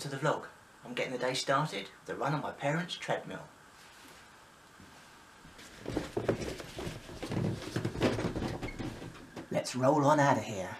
to the vlog. I'm getting the day started, the run on my parents' treadmill. Let's roll on out of here.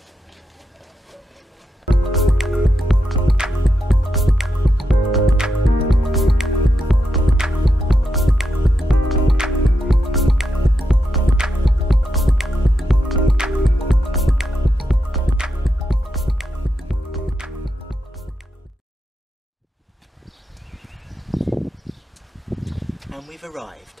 And we've arrived.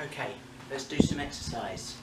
Okay, let's do some exercise.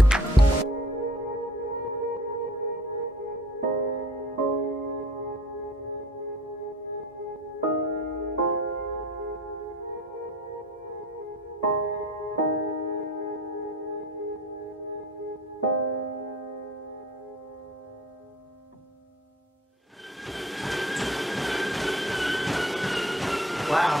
Wow,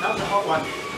that was a hot one.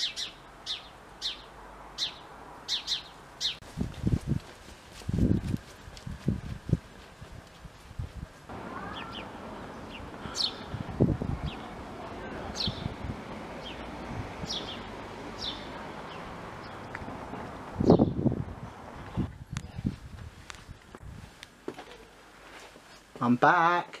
I'm back.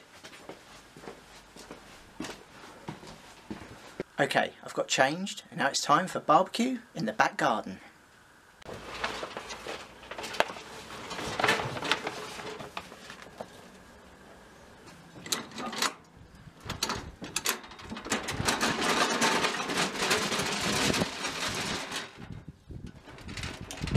Okay, I've got changed and now it's time for barbecue in the back garden.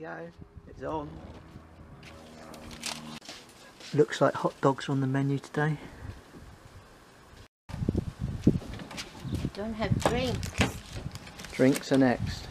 Go. It's on. Looks like hot dogs on the menu today. Don't have drinks. Drinks are next.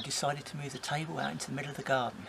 We decided to move the table out into the middle of the garden.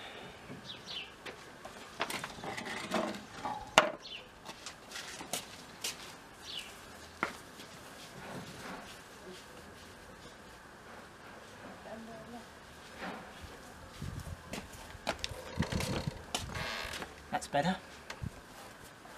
That's better.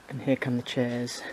And here come the chairs.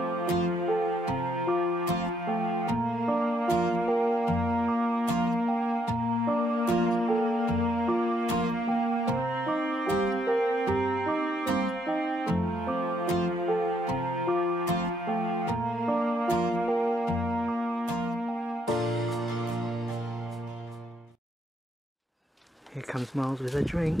Here comes Miles with a drink.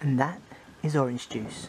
And that is orange juice.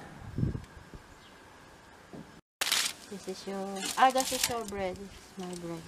This is your... Ah, this is your bread. This is my bread.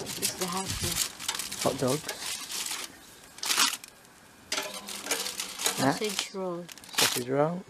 This is the hot dog. Hot dogs. Sausage roll. sausage roll.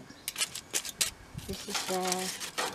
This is the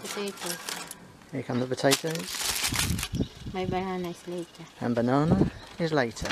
potato. Here come the potatoes. My banana is later. And banana is later.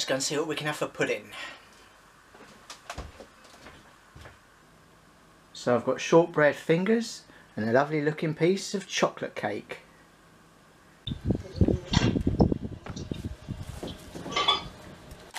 Let's go and see what we can have for pudding. So I've got shortbread fingers and a lovely looking piece of chocolate cake.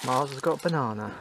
Miles has got banana.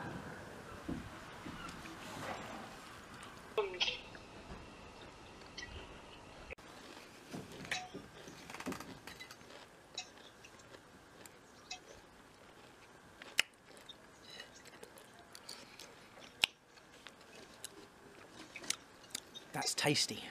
That's tasty.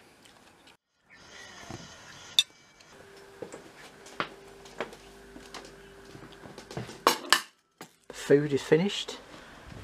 The food is finished,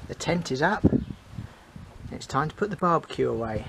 the tent is up, it's time to put the barbecue away.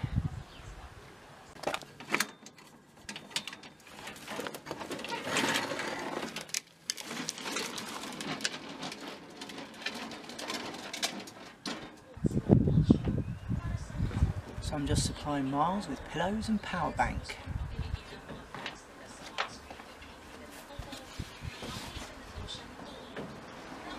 I'm just supplying Miles with pillows and power bank.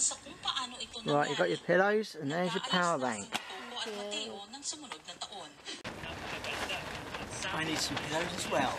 sa kung paano ito Right, you've got your pillows and there's your power bank. ng Tubo at Mateo ng sumunod na taon. I need some pillows as well.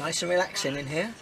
Nice and relaxing in here.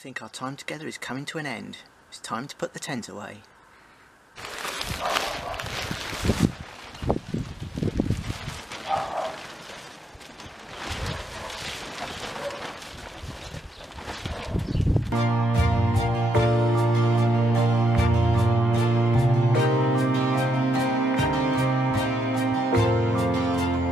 Think our time together is coming to an end. It's time to put the tent away.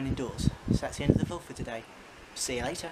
Going indoors. So that's the end of the vlog for today. See you later.